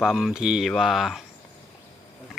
ปั๊มที่ว่า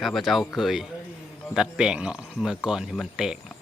ข้าพเจ้าเคยดัดแปลงเนาะเมื่อก่อนที่มันแตกเนาะ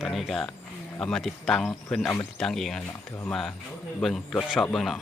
ตอนนี้ก็เอามาติดตั้งเพื่อนเอามาติดตั้งเองแล้วเนาะถือว่ามาเบิ่งตรวจสอบเบิ่งเนาะ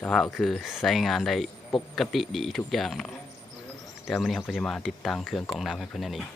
สภาพคือใช้งานได้ปกติดีทุกอย่างเนาะแต่วันนี้เขาก็จะมาติดตั้งเครื่องกรองน้ำให้เพื่อนนั่นเอง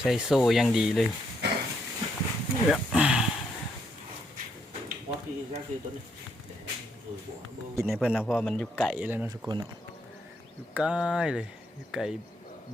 ใช้โซ่อยังดีเลย Quá thì ra thì tuần này để rồi bỏ nó bơm กินในเพื่อนนะเพราะว่ามันอยู่ไก่แล้วเนาะทุกคนเนาะอยู่ใกล้เลยอยู่ไก่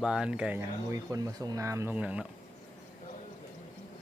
บ้านไก่อย่างมีคนมาส่งน้ำลงอย่างเนาะ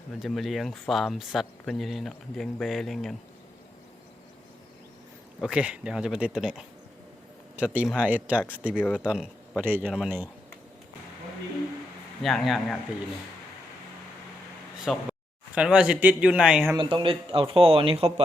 มันจะมาเลี้ยงฟาร์มสัตว์เพื่อนอยู่นี่เนาะเลี้ยงแบร์เลี้ยงอย่างโอเค เดี๋ยวเราจะมาติดตัวนี้สตรีม 5S จากสตีบิโอตันประเทศเยอรมนีย่างย่างย่างที่อยู่นี่ซอกคันว่าสิติดอยู่ในฮะมันต้องได้เอาท่อนี้เข้าไป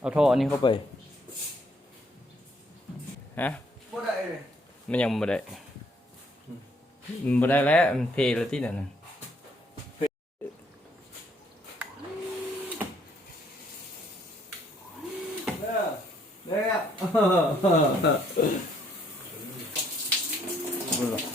เอาท่ออันนี้เข้าไป ฮะ Bố đại này มันยังบ่ได้มันบ่ได้แล้วมันเพลแล้วที่นั่นน่ะ Đây ạ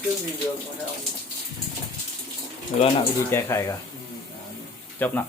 Chứ gì được mà đâu แล้วก็นะวิธีแก้ไขก็จบนะ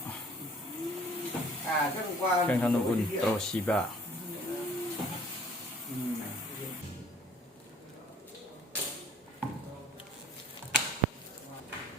เครื่องทำน้ำอุ่นโตชิบะ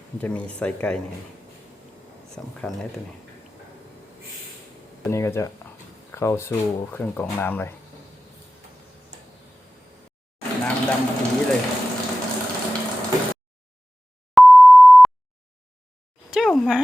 มันจะมีไส้ไก่นี่สำคัญเลยตัวนี้ ตัวนี้ก็จะเข้าสู่เครื่องกรองน้ำเลย น้ำดำปีเลย เจ้าหมา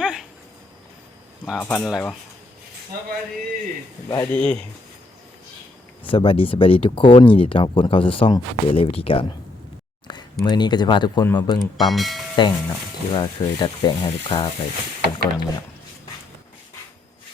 หมาพันธุ์อะไรวะ Sabadi สบายดีสวัสดีสวัสดีทุกคนยินดีต้อนรับคนเข้าสู่ช่องเจเลยวิธีการมื่อนี้ก็จะพาทุกคนมาเบิ่งปั๊มแต่งเนาะที่ว่าเคยดัดแปลงให้ลูกค้าไปเป็นกรณีเนาะ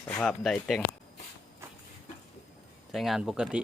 สภาพใดแต่งใช้งานปกติ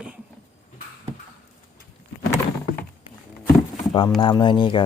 ปั๊มน้ำน้อยนี่ก็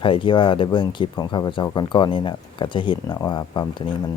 ใครที่ว่าได้เบิ่งคลิปของข้าพเจ้าก่อนๆนี่นะก็จะเห็นนะว่าปั๊มตัวนี้มัน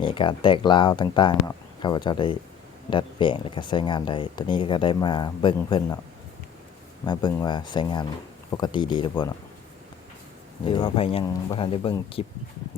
มีการแตกร้าวต่างๆเนาะข้าพเจ้าได้ดัดแปลงแล้วก็ใช้งานได้ตัวนี้ก็ได้มาเบิ่งเพิ่นเนาะมาเบิ่งว่าใช้งานปกติดีหรือบ่เนาะหรือว่าใครยังบ่ทันได้เบิ่งคลิป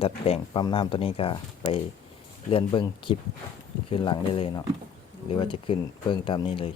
ดัดแปลงปั๊มน้ำตัวนี้ก็ไปเลื่อนเบิ่งคลิปขึ้นหลังได้เลยเนาะหรือว่าจะขึ้นเบิ่งตามนี้เลย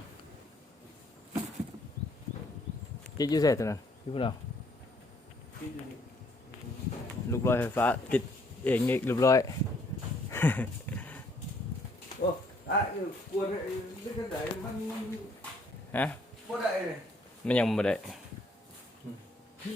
ติดอยูเสร็จตัวนั้นพี่พูดเอาลูกร้อยไฟฟ้าติดเองอีกลูกร้อย Ô À ừ, cuốn này Biết cái đấy มันฮะ Bố đại này มันยังบ่ได้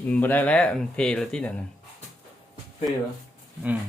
มันบ่ได้แล้วมันเพลแล้วที่นั่นน่ะ Phê mà อืม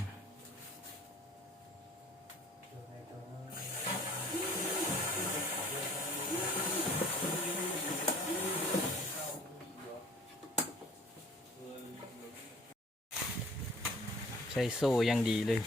ใช้โซ่อยังดีเลย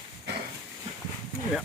dạ.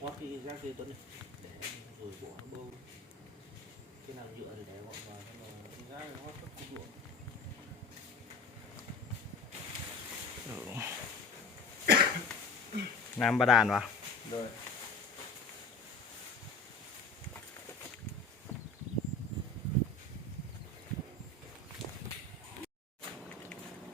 Quá khi kia Tuấn để rồi bộ bâu cái nào nhựa thì để bọn vào cho nó ra nó rất cục ruộng. Nam ba đàn vào. Rồi.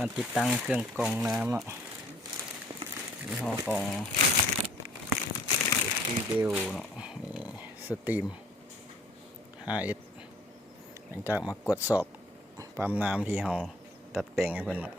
มาติดตั้งเครื่องกรองน้ำอะยี่ห้อของซีเดลเนาะนี่สตรีม 5S หลังจากมากดสอบปั๊มน้ำที่เราตัดแปลงให้เพื่อนเนาะ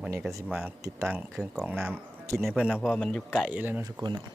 วันนี้ก็สิมาติดตั้งเครื่องกรองน้ำกินให้เพื่อนนะเพราะมันอยู่ไก่แล้วนะทุกคนเนาะ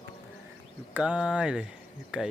อยู่ใกล้เลยอยู่ไก่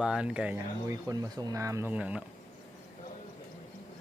บ้านไก่อย่างมีคนมาส่งน้ำลงอย่งเนาะ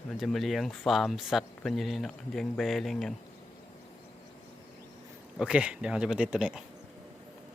มันจะมาเลี้ยงฟาร์มสัตว์เพื่อนอยู่นี่เนาะเลี้ยงแบร์เลี้ยงอย่างโอเค เดี๋ยวเราจะมาติดตัวนี้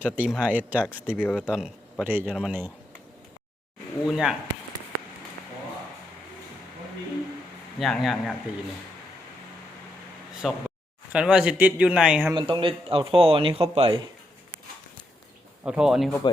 สตรีม 5S จากสตีบิโอตันประเทศเยอรมนีอู้ย่างย่างย่างย่างที่อยู่นี่ซอกคันว่าสิติดอยู่ในฮะมันต้องได้เอาท่ออันนี้เข้าไป เอาท่ออันนี้เข้าไป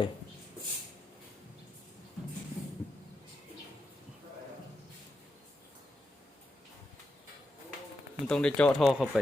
ันต้องได้เจาะท่อเข้าไป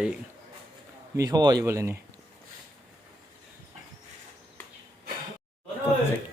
มีท่ออยู่บนเลยนี่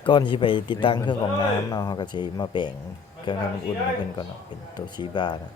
ก้อนที่ไปติดตั้งเครื่องของน้ำเนาเขาก็สิมาแบ่งเครื่องทำอุ่นเป็นก่อนเนาะเป็นตัวชีบาเนาะ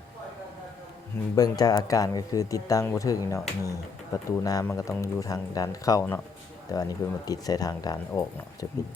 เบื้องจากอาการก็คือติดตั้งบ่ถึงเนาะนี่ประตูน้ำมันก็ต้องอยู่ทางด้านเข้าเนาะแต่อันนี้เพิ่นมาติดใส่ทางด้านออกเนาะจะปิด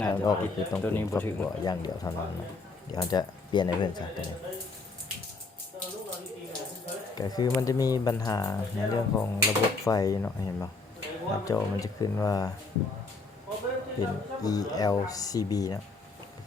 น่าจออกก็คือต้องปิดนี้บ่ถึอย่างเดียวเท่านั้นเดี๋ยวจะเปลี่ยนให้เพื่อนซะตัวนี้ ก็คือมันจะมีปัญหาในเรื่องของระบบไฟเนาะเห็นบ่หน้าจอมันจะขึ้นว่าเป็น ELCB นะ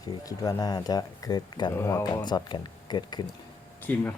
คือคิดว่าน่าจะเกิดการหัวกันสอดกันเกิดขึ้นครีมก่อน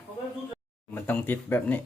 มันต้องติดแบบนี้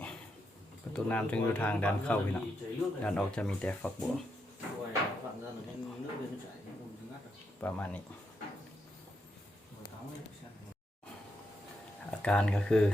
ประตูน้ำถึงอยู่ทางด้านเข้าพี่นาะ chảy nước ด้านออกจะมีแต่ฝักบัวประมาณนี้ อาการก็คือ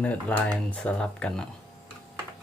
เนิร์ดลายสลับกันเนาะ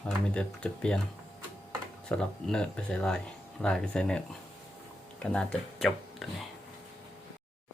มันมีแต่จะเปลี่ยนสลับเนิร์ดไปใส่ลาย ลายไปใส่เนิร์ดก็น่าจะจบตัวนี้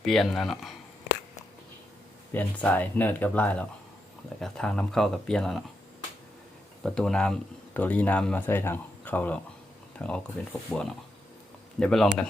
เปลี่ยนแล้วเนาะ เปลี่ยนสายเนิร์ดกับลายแล้ว แล้วก็ทางน้ำเข้ากับเปลี่ยนแล้วเนาะ ประตูน้ำตัวรีน้ำมาใส่ทางเข้าแล้ว ทางออกก็เป็นฝกบัวเนาะ เดี๋ยวไปลองกัน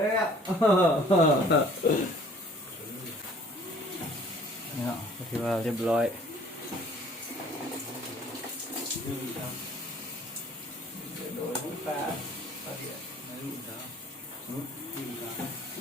นี่เนาะก็ถือว่าเรียบร้อย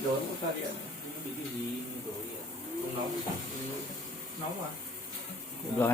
Đốn một pha điện Không bị cái gì nhưng đổ điện Không nóng Nóng mà เรียบร้อย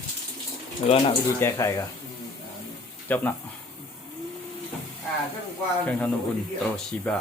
เแล้วก็เนาะวิธีแก้ไขก็จบเนาะ À chắc hôm qua เครื่องทำน้ำอุ่นโตชิบะ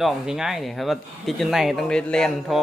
น้องสิง่ายนี่ครับว่าติดจนในต้องได้เล่นท่อ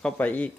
เข้าไปอีก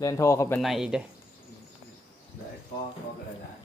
เล่นท่อเข้าไปในอีกเด้ Để co co cái này lại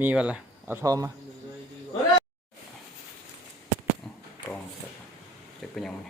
มีวันละเอาท่อมา กองจะเป็นยังไง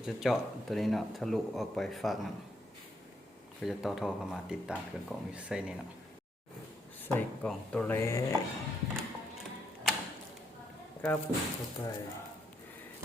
ก็จะเจาะตัวนี้เนาะทะลุออกไปฝากนั่นก็จะต่อท่อเข้ามาติดตามเครื่องกล่องใส่นี่เนาะใส่กล่องตัวเล็กกับเข้าไป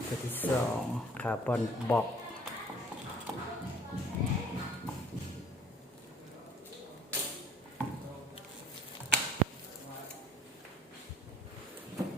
ตัวที่สองคาร์บอนบ็อก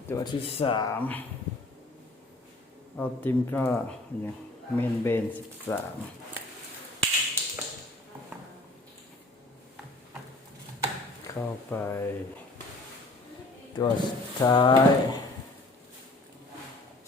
ตัวที่สามเอาติมก็อย่าง เมนเบนสิบสามเข้าไป ตัวสุดท้าย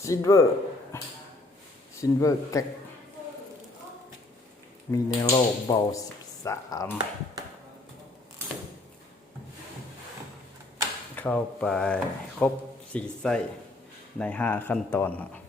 ซิลเวอร์ซิลเวอร์แก๊กมีเนโรเบาสิบสามเข้าไปครบสี่ไส้ในห้าขั้นตอนเนา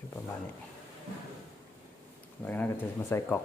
ะอยู่ประมาณนี้แล้วก็ก็จะมาใส่กล่อง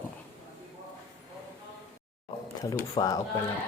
ทะลุฝาออกไปแล้ว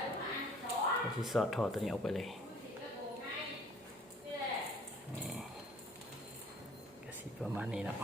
ก็ที่สอดถอดตัวนี้ออกไปเลยนี่ก็สีประมาณนี้นะ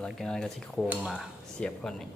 หลังจากนั้นก็ที่โค้งมาเสียบก่อนนี่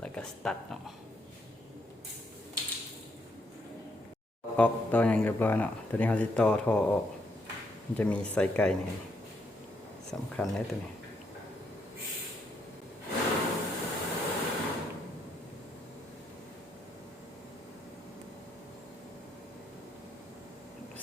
แล้วก็สตัดเนาะ ออกต่ออย่างเรียบร้อยเนาะตัวนี้เขาจะต่อท่อออก มันจะมีไส้ไก่นี่สำคัญเลยตัวนี้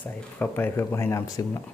ใส่เข้าไปเพื่อบ่ให้น้ำซึมเนาะ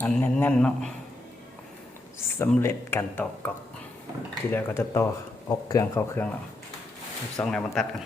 อันแน่นๆเนาะ สำเร็จการต่อกอก ทีแรกก็จะต่อออกเครื่องเข้าเครื่องแล้วสองแนวมันตัดกัน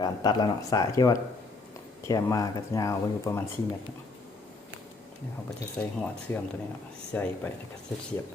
การตัดแล้วเนาะสายที่ว่าแถมมาก็จะยาวไปอยู่ประมาณ4เมตรเนาะนี่เขาก็จะใส่หัวเสื่อมตัวนี้เนาะใส่ไปแล้วก็เสียบไป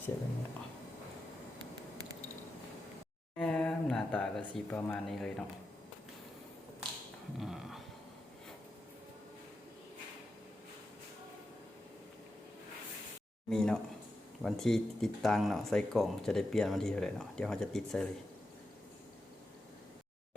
เสียบแบบนี้เนาะหน้าตาก็สีประมาณนี้เลยเนาะ มีเนาะวันที่ติดตั้งเนาะใส่กล่องจะได้เปลี่ยนวันที่เท่าไหร่เนาะเดี๋ยวเขาจะติดใส่เลย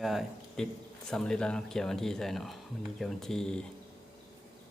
ก็ติดสำเร็จแล้วเนาะเขียนวันที่ใส่เนาะวันนี้ก็วันที่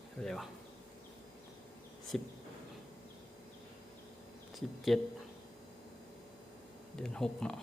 เท่าไหร่วะสิบสิบเจ็ดเดือนหกเนาะ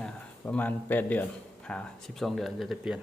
อ่า ประมาณแปดเดือนหาสิบสองเดือนจะได้เปลี่ยน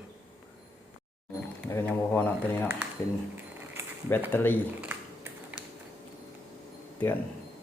แล้วก็ยังบ่พอเนาะตัวนี้เนาะเป็นแบตเตอรี่เตือน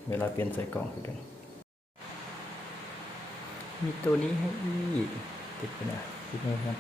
เวลาเปลี่ยนใส่กล่องคือกันมีตัวนี้ให้อีกติดไปนะติดมือกัน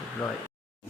เรียบร้อย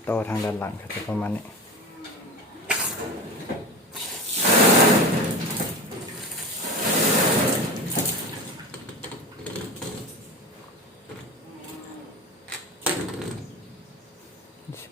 ต่อทางด้านหลังก็จะประมาณนี้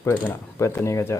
เปิดตัวนะเปิดตัวนี้ก็จะ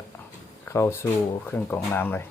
เข้าสู่เครื่องกรองน้ำเลย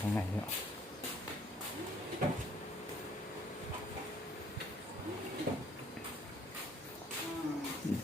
ข้างในเนาะ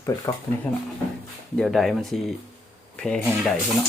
เปิด ก๊อกตัวนี้ใช่เนาะเดี๋ยวใดมันสีเพแห่งใดใช่เนาะ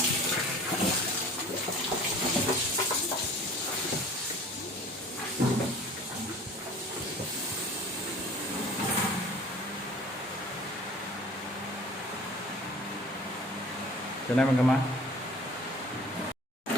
จะได้มันก็มา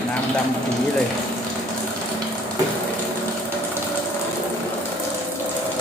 น้ำดำปีเลย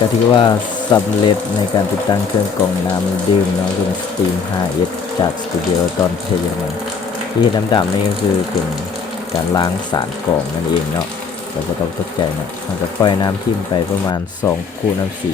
ก็ถือว่าสำเร็จในการติดตั้งเครื่องกรองน้ำดื่มเนาะคือสตรีม 5S จากสตูดิโอตอนเทเยอรมันที่เห็นดำๆนี่ก็คือเป็นการล้างสารกรองนั่นเองเนาะแต่ก็ต้องตกใจนะมันจะปล่อยน้ำทิ่มไปประมาณ 2 คู่น้ำสี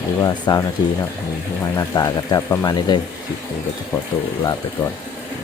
หรือว่าสาวนาทีเนาะนี่ทุกทางหน้าตาก็จะประมาณนี้เลยคลิปนี้ก็จะขอตัวลาไปก่อน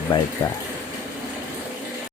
บายจ้า